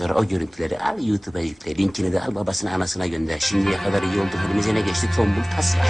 sonra o görüntüleri al YouTube'a yükle. Linkini de al babasına anasına gönder. Şimdiye kadar iyi olduk elimize ne geçti tombul tas yani.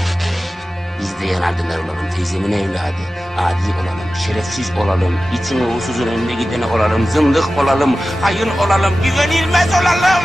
Biz de yanardılar olalım teyzemin evladı. Adi olalım, şerefsiz olalım, itin uğursuzun önüne gideni olalım, zındık olalım, hayın olalım, güvenilmez olalım.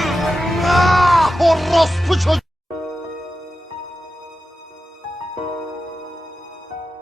Ah orospu çocuk.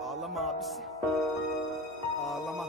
Ağlama abisi. Ağlama.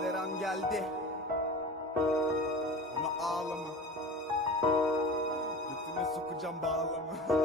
Eller an geldi. Ama ağlama. Götüne sokacağım bağlama.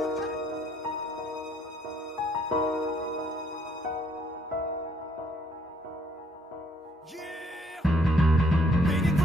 Yeah! Beni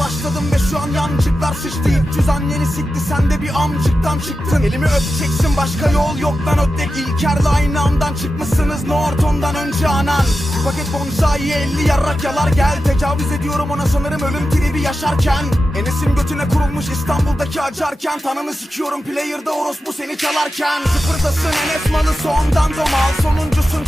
başladım ve şu an yancıklar İlk cüz anneni sikti sen de bir amcıktan çıktın. Elimi öpeceksin başka yol yok lan ötek İlker'le aynı andan çıkmışsınız. Norton'dan önce anan. Bir paket bonsai 50 yarrak yalar. Gel Tecavüz ediyorum ona. Sanırım ölüm tribi yaşarken. Enes'in götüne kurulmuş İstanbul'daki acarken. Tanını sikiyorum player'da orospu seni çalarken. Sıfırdasın Enes malı sondan domal. Sonuncusun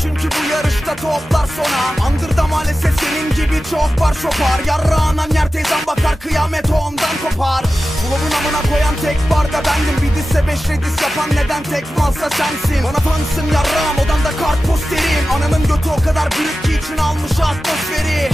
çünkü bu yarışta toplar sona Andırda maalesef senin gibi çok var şopar Yarrağına yer teyzem bakar kıyamet ondan kopar. Kulübün amına koyan tek barda bendim. Bir disse beş redis yapan neden tek malsa sensin? Bana fansın yarrağım odamda kart posterim Ananın götü o kadar büyük ki için almış atmosferi.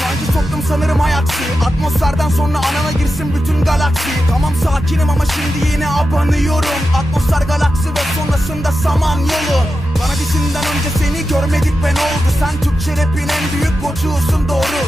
Sanki soktum sanırım ayaksi Atmosferden sonra anana girsin bütün galaksi. Tamam görmedik ve ne oldu? Sen Türkçe rapin en büyük koçusun doğru.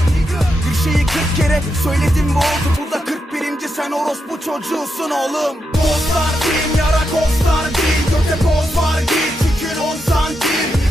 Bir şeyi 40 kere söyledim bu oldu. Bu da 41. sen orospu çocuğusun oğlum. Postlar değil yara kostar değil. Göte poz var git. Tükür 10 santim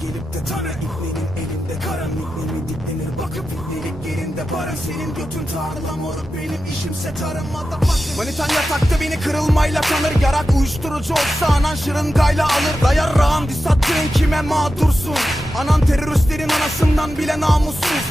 gelip de tanı İbnenin elinde. Karım İbnemi diklenir bakıp İbnelik yerinde. Barın Senin götün tarla moruk benim işimse tarım Motherfucker. Manitan yatakta beni kırılmayla tanır. Yarak uyuşturucu olsa anan şırıngayla alır. Dayar rağım dis attığın kime mağdursun? Anan teröristlerin anasından bile namussuz.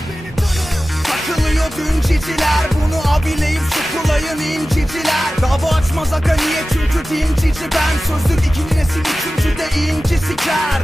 Takılıyor dünciciler Bunu abileyip şokulayın inciciler. Dava açmaz aga niye? Çünkü dincici ben. Sözlük ikinci nesil üçüncü de inci siker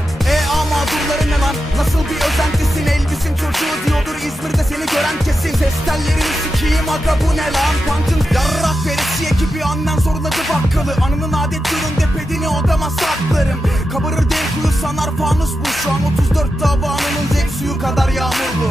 bir özentisin elbisin çocuğu diyordur. İzmir'de seni gören kesin. Ses tellerini sikiyim aga bu ne lan? Punk'ın yarrak veresiye gibi annen zorladı bakkalı. Anının adet yılında pedini odama saklarım. Kabarır dev kuyu sanar fanus bu. Şu an 34 dava anının zevk suyu kadar yağmurlu.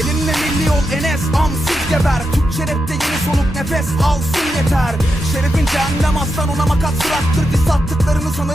Elinle milli ol Enes am siz geber. Türkçe rapte yeni soluk nefes alsın yeter. Şerefin cehennem aslan ona makat sırattır Diss attıklarını sanırım